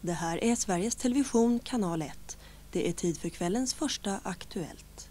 Det här är Sveriges Television kanal 1. Det är tid för kvällens första Aktuellt.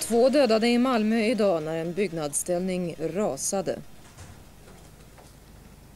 Två dödade i Malmö idag när en byggnadsställning rasade.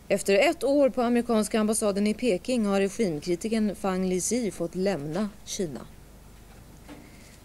Efter ett år på amerikanska ambassaden i Peking har regimkritiken Fang Lizi fått lämna Kina.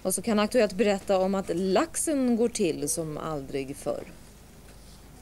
Och så kan Aktuellt berätta om att laxen går till som aldrig förr.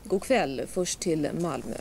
God kväll, först till Malmö.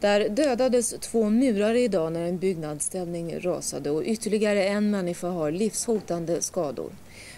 Där dödades två murare idag när en byggnadsställning rasade och ytterligare en människa har livshotande skador.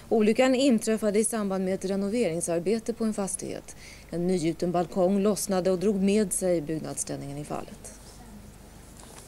Olyckan inträffade i samband med ett renoveringsarbete på en fastighet. En nygjuten balkong lossnade och drog med sig byggnadsställningen i fallet.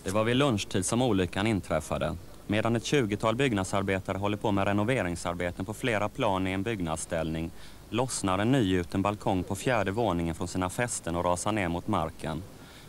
Det var vid lunchtid som olyckan inträffade. Medan ett 20-tal byggnadsarbetare håller på med renoveringsarbeten på flera plan i en byggnadsställning lossnar en nygjuten balkong på fjärde våningen från sina fästen och rasar ner mot marken.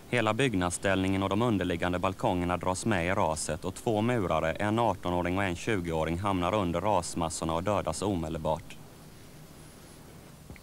Hela byggnadsställningen och de underliggande balkongerna dras med i raset och två murare, en 18-åring och en 20-åring, hamnar under rasmassorna och dödas omedelbart.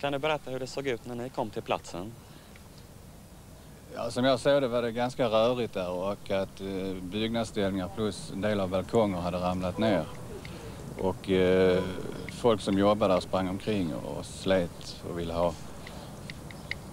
Kan du berätta hur det såg ut när ni kom till platsen? Ja, som jag såg det var det ganska rörigt där och att eh, byggnadsställningar plus en del av balkonger hade ramlat ner. Och eh, folk som jobbade där sprang omkring och slet och ville ha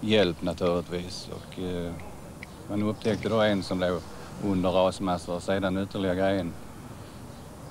hjälp naturligtvis. Och, eh, man upptäckte då en som låg under rasmassor och sedan ytterligare en.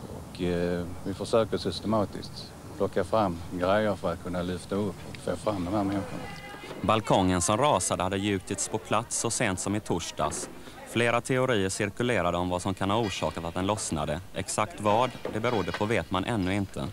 Och, eh, vi försöker systematiskt plocka fram grejer för att kunna lyfta upp och få fram de här människorna. Balkongen som rasade hade gjutits på plats så sent som i torsdags. Flera teorier cirkulerade om vad som kan ha orsakat att den lossnade. Exakt vad det berodde på vet man ännu inte.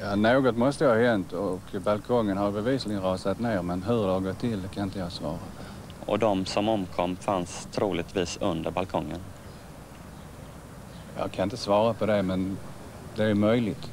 Ja, något måste ha hänt och balkongen har bevisligen rasat ner men hur det har gått till kan inte jag svara på. Och de som omkom fanns troligtvis under balkongen. Jag kan inte svara på det men det är möjligt.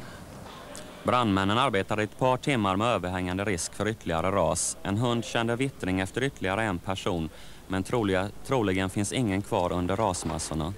Brandmännen arbetade ett par timmar med överhängande risk för ytterligare ras. En hund kände vittring efter ytterligare en person men troliga, troligen finns ingen kvar under rasmassorna.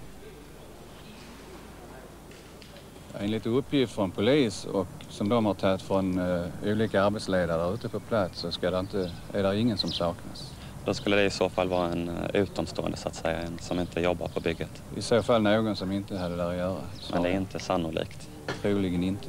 Enligt uppgift från polis och som de har tagit från uh, olika arbetsledare ute på plats så ska det inte, är det ingen som saknas. Då skulle det i så fall vara en uh, utomstående så att säga, en som inte jobbar på bygget? I så fall någon som inte hade där att göra. Men det är inte sannolikt? Troligen inte.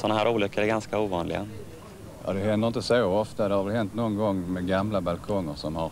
Sådana här olyckor är ganska ovanliga? Ja, det händer inte så ofta. Det har väl hänt någon gång med gamla balkonger som har,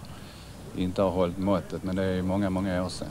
inte har hållit måttet, men det är många, många år sedan.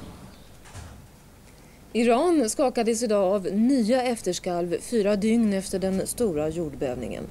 Iran skakades idag av nya efterskalv fyra dygn efter den stora jordbävningen.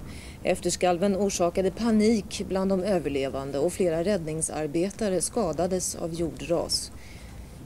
Efterskalven orsakade panik bland de överlevande och flera räddningsarbetare skadades av jordras.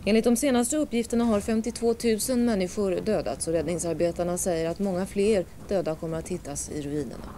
Enligt de senaste uppgifterna har 52 000 människor dödats och räddningsarbetarna säger att många fler döda kommer att hittas i ruinerna.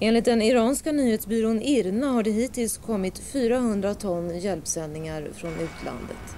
Enligt den iranska nyhetsbyrån IRNA har det hittills kommit 400 ton hjälpsändningar från utlandet.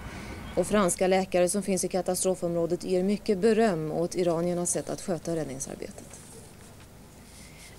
Och franska läkare som finns i katastrofområdet ger mycket beröm åt iraniernas sätt att sköta räddningsarbetet.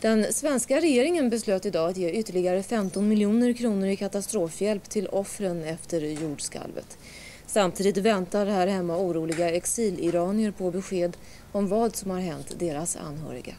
Den svenska regeringen beslöt idag att ge ytterligare 15 miljoner kronor i katastrofhjälp till offren efter jordskalvet. Samtidigt väntar här hemma oroliga exiliranier på besked om vad som har hänt deras anhöriga.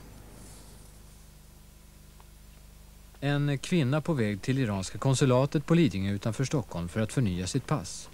En kvinna på väg till iranska konsulatet på Lidingö utanför Stockholm för att förnya sitt pass.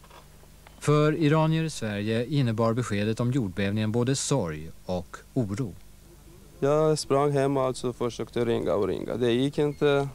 För iranier i Sverige innebar beskedet om jordbävningen både sorg och oro. Jag sprang hem och alltså försökte ringa och ringa. Det gick inte.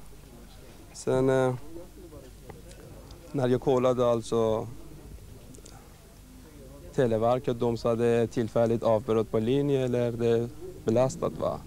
Sen eh, när jag kollade alltså Televerket, de sa det är tillfälligt avbrott på linjen eller det är belastat va.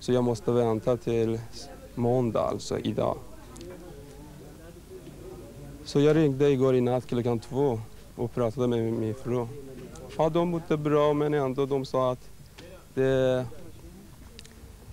Så jag måste vänta till måndag, alltså idag. Så jag ringde igår i natt klockan två och pratade med min fru. Ja, de mådde bra men ändå de sa att det är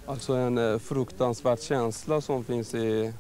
alltså en eh, fruktansvärd känsla som finns i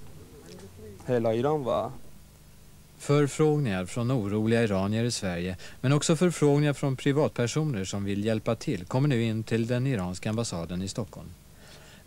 hela Iran. Va? Förfrågningar från oroliga iranier i Sverige men också förfrågningar från privatpersoner som vill hjälpa till kommer nu in till den iranska ambassaden i Stockholm.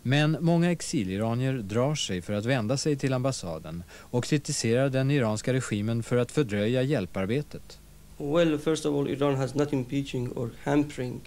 Men många exiliranier drar sig för att vända sig till ambassaden och kritiserar den iranska regimen för att fördröja hjälparbetet. Well, first of all, Iran has not impinging or hampering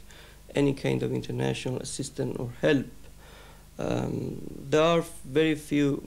any kind of international assistance or help. Um, there are very few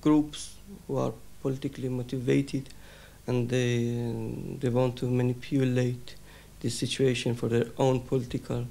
groups who are politically motivated and they, they want to manipulate the situation for their own political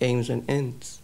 aims and ends.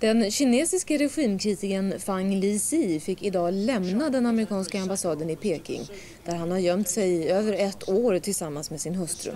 Den kinesiske regimkritikern Fang Li fick idag lämna den amerikanska ambassaden i Peking där han har gömt sig i över ett år tillsammans med sin hustru.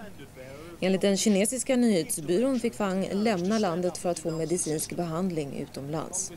Enligt den kinesiska nyhetsbyrån fick Fang lämna landet för att få medicinsk behandling utomlands.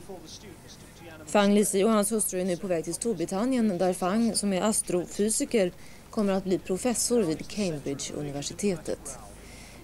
Fang Lisi och hans hustru är nu på väg till Storbritannien där Fang, som är astrofysiker, kommer att bli professor vid Cambridge-universitetet.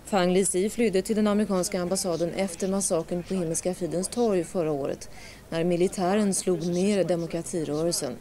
Fang Lisi flydde till den amerikanska ambassaden efter massakern på Himmelska fridens torg förra året när militären slog ner demokratirörelsen.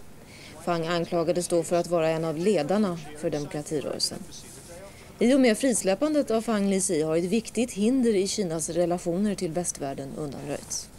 Fang anklagades då för att vara en av ledarna för demokratirörelsen. I och med frisläppandet av Fang Li har ett viktigt hinder i Kinas relationer till västvärlden undanröjts.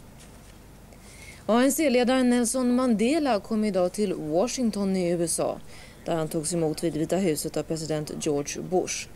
ANC-ledaren Nelson Mandela kom idag till Washington i USA där han togs emot vid Vita huset av president George Bush.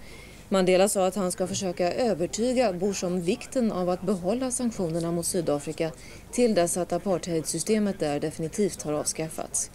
Mandela sa att han ska försöka övertyga Bush om vikten av att behålla sanktionerna mot Sydafrika till dess att apartheidsystemet där definitivt har avskaffats.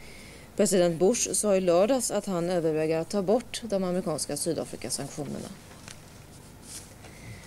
President Bush sa i lördags att han överväger att ta bort de amerikanska Sydafrikasanktionerna.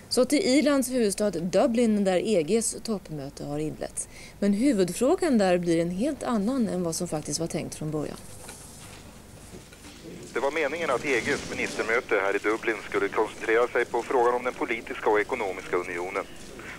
Så till Irlands huvudstad Dublin där EGs toppmöte har inletts. Men huvudfrågan där blir en helt annan än vad som faktiskt var tänkt från början. Det var meningen att EGs ministermöte här i Dublin skulle koncentrera sig på frågan om den politiska och ekonomiska unionen.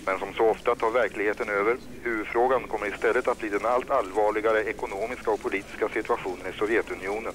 Men som så ofta tar verkligheten över. Huvudfrågan kommer istället att bli den allt allvarligare ekonomiska och politiska situationen i Sovjetunionen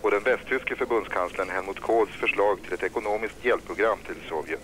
och den västtyske förbundskanslern Helmut Kohls förslag till ett ekonomiskt hjälpprogram till Sovjet.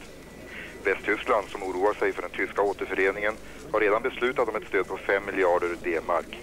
Västtyskland, som oroar sig för den tyska återföreningen, har redan beslutat om ett stöd på 5 miljarder D-mark.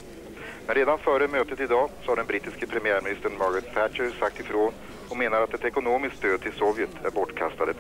Men redan före mötet idag så har den brittiske premiärministern Margaret Thatcher sagt ifrån och menar att ett ekonomiskt stöd till Sovjet är bortkastade.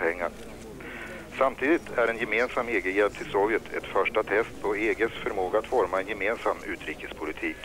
Samtidigt är en gemensam EG-hjälp till Sovjet ett första test på EGs förmåga att forma en gemensam utrikespolitik.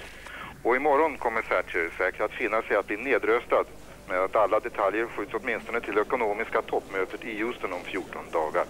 Och imorgon kommer Thatcher säkert att finna sig att bli nedröstad med att alla detaljer skjuts åtminstone till det ekonomiska toppmötet i Houston om 14 dagar.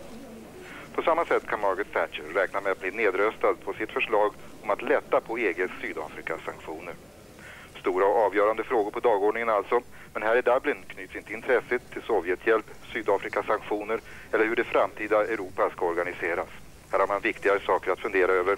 På samma sätt kan Margaret Thatcher räkna med att bli nedröstad på sitt förslag om att lätta på EGs Sydafrikasanktioner. Stora och avgörande frågor på dagordningen alltså, men här i Dublin knyts inte intresset till Sovjethjälp, Sydafrikas sanktioner eller hur det framtida Europa ska organiseras. Här har man viktigare saker att fundera över.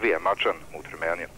VM-matchen mot Rumänien.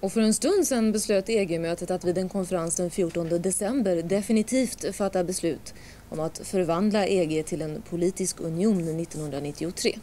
Och för en stund sedan beslöt EG-mötet att vid en konferens den 14 december definitivt fatta beslut om att förvandla EG till en politisk union 1993.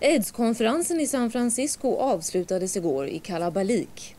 AIDS-konferensen i San Francisco avslutades igår i Kalabalik.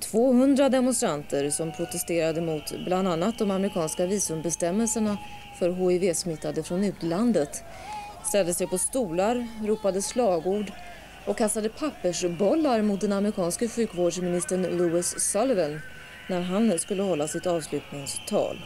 200 demonstranter som protesterade mot bland annat de amerikanska visumbestämmelserna för HIV-smittade från utlandet ställde sig på stolar, ropade slagord och kastade pappersbollar mot den amerikanske sjukvårdsministern Louis Sullivan när han skulle hålla sitt avslutningstal.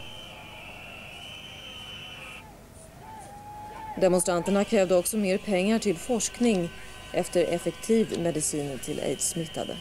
Demonstranterna krävde också mer pengar till forskning efter effektiv medicin till aids-smittade.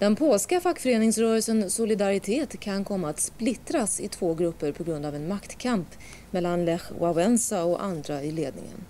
Den polska fackföreningsrörelsen Solidaritet kan komma att splittras i två grupper på grund av en maktkamp mellan Lech Wałęsa och andra i ledningen.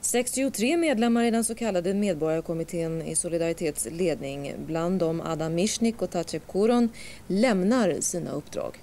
63 medlemmar i den så kallade medborgarkommittén i Solidaritets ledning, bland dem Adam Michnik och Tacep Kuron, lämnar sina uppdrag.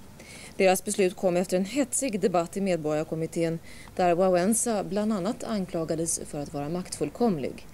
Deras beslut kom efter en hetsig debatt i medborgarkommittén där Wałęsa bland annat anklagades för att vara maktfullkomlig.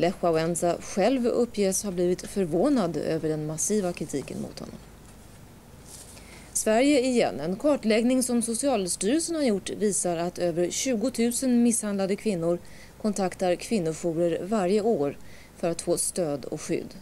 Lech Wałęsa själv uppges ha blivit förvånad över den massiva kritiken mot honom. Sverige igen. En kartläggning som Socialstyrelsen har gjort visar att över 20 000 misshandlade kvinnor kontaktar kvinnojourer varje år för att få stöd och skydd.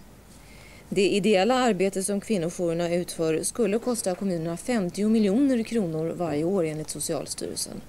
Det ideella arbete som kvinnojourerna utför skulle kosta kommunerna 50 miljoner kronor varje år enligt Socialstyrelsen.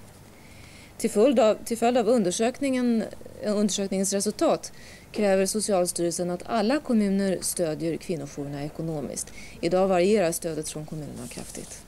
Till följd av, till följd av undersökningen, eh, undersökningens resultat kräver Socialstyrelsen att alla kommuner stödjer kvinnojourerna ekonomiskt. Idag varierar stödet från kommunerna kraftigt.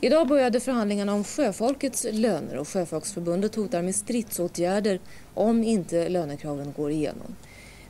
Idag började förhandlingarna om sjöfolkets löner och Sjöfolksförbundet hotar med stridsåtgärder om inte lönekraven går igenom.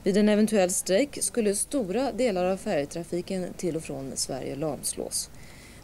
Vid en eventuell strejk skulle stora delar av färjetrafiken till och från Sverige lamslås.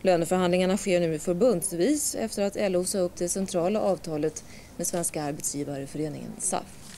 Löneförhandlingarna sker nu förbundsvis efter att LO sa upp det centrala avtalet med Svenska arbetsgivareföreningen SAF.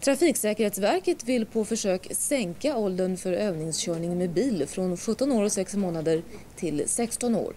Trafiksäkerhetsverket vill på försök sänka åldern för övningskörning med bil från 17 år och 6 månader till 16 år.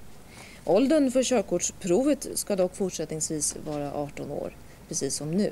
Åldern för körkortsprovet ska dock fortsättningsvis vara 18 år, precis som nu.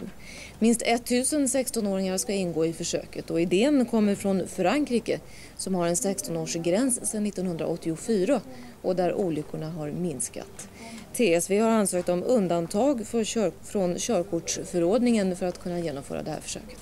Minst 1000 16-åringar ska ingå i försöket och idén kommer från Frankrike som har en 16-årsgräns sedan 1984 och där olyckorna har minskat. TSV har ansökt om undantag för kör från körkortsförordningen för att kunna genomföra det här försöket.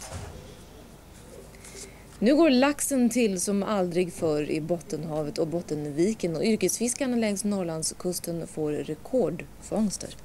Nu går laxen till som aldrig förr i Bottenhavet och Bottenviken och yrkesfiskarna längs Norrlandskusten får rekordfångster.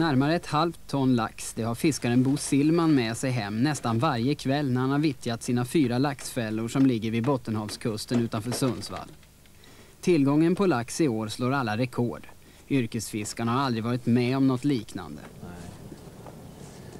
Närmare ett halvt ton lax, det har fiskaren Bo Sillman med sig hem nästan varje kväll när han har vittjat sina fyra laxfällor som ligger vid Bottenhavskusten utanför Sundsvall. Tillgången på lax i år slår alla rekord. Yrkesfiskarna har aldrig varit med om något liknande.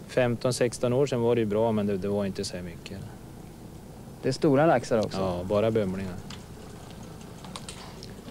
15-16 år sedan var det bra men det, det, var inte så mycket. Det är stora laxar också? Ja, bara bömlingar.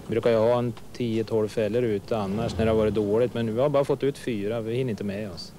Vi brukar ju ha en 10-12 fällor ute annars när det har varit dåligt men nu har vi bara fått ut fyra, vi hinner inte med oss.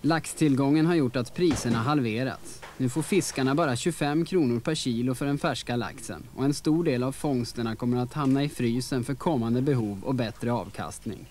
Laxtillgången har gjort att priserna halverats. Nu får fiskarna bara 25 kronor per kilo för den färska laxen och en stor del av fångsterna kommer att hamna i frysen för kommande behov och bättre avkastning.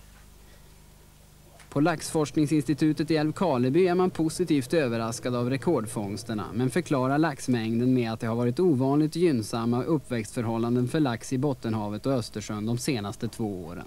På Laxforskningsinstitutet i Älvkarleby är man positivt överraskad av rekordfångsterna men förklarar laxmängden med att det har varit ovanligt gynnsamma uppväxtförhållanden för lax i Bottenhavet och Östersjön de senaste två åren.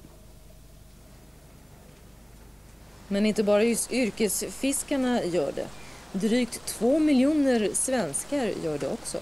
Men inte bara just yrkesfiskarna gör det. Drygt två miljoner svenskar gör det också.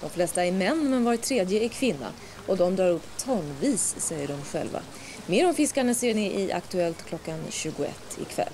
De flesta är män men var tredje är kvinna och de drar upp tonvis säger de själva. Mer om fiskarna ser ni i Aktuellt klockan 21 ikväll.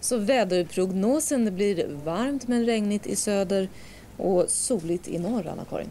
Så väderprognosen, det blir varmt men regnigt i söder och soligt i norr, Anna-Karin.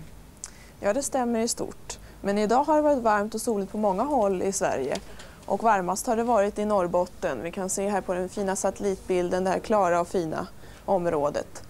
Ja, det stämmer i stort. Men idag har det varit varmt och soligt på många håll i Sverige. Och varmast har det varit i Norrbotten. Vi kan se här på den fina satellitbilden det här klara och fina området.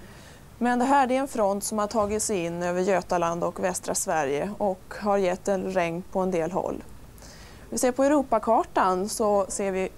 Men det här är en front som har tagit sig in över Götaland och västra Sverige och har gett en regn på en del håll. Vi ser på Europakartan så ser vi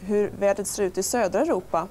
hur vädret ser ut i södra Europa.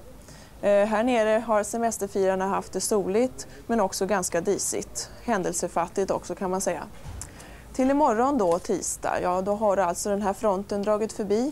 Eh, här nere har semesterfirarna haft det soligt men också ganska disigt. Händelsefattigt också kan man säga. Till imorgon då, tisdag, ja då har alltså den här fronten dragit förbi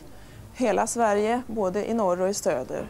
hela Sverige, både i norr och i söder.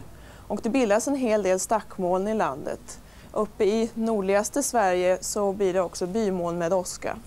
Och det bildas en hel del stackmoln i landet. Uppe i nordligaste Sverige så blir det också bymoln med åska.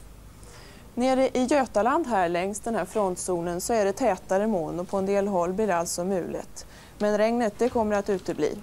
Nere i Götaland här längs den här frontzonen så är det tätare moln och på en del håll blir det alltså mulet. Men regnet det kommer att utebli.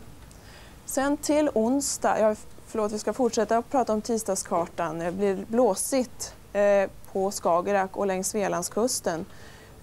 Sen till onsdag, ja, förlåt vi ska fortsätta prata om tisdagskartan. Det blir blåsigt eh, på Skagerrak och längs Svealandskusten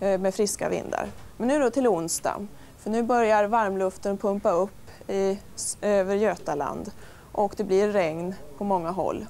eh, med friska vindar. Men nu då till onsdag, för nu börjar varmluften pumpa upp i, över Götaland och det blir regn på många håll.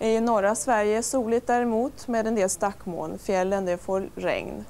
I norra Sverige soligt däremot med en del stackmoln. Fjällen det får regn.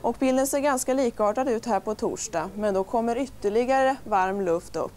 Och bilden ser ganska likartad ut här på torsdag men då kommer ytterligare varm luft upp.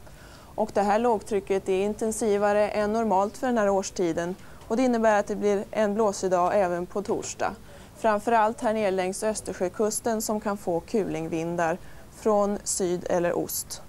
Och det här lågtrycket är intensivare än normalt för den här årstiden och det innebär att det blir en blåsig dag även på torsdag. Framförallt här nere längs Östersjökusten som kan få kulingvindar från syd eller ost.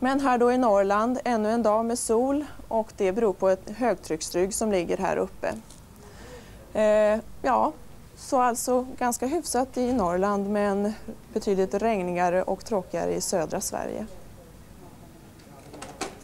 Men här då i Norrland ännu en dag med sol och det beror på ett högtrycksrygg som ligger här uppe. Eh, ja, så alltså ganska hyfsat i Norrland men betydligt regnigare och tråkigare i södra Sverige.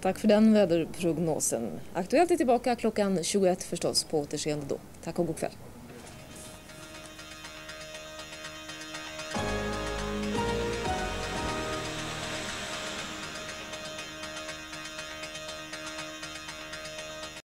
Tack för den väderprognosen. Aktuellt är tillbaka klockan 21 förstås på återseende då. Tack och god kväll.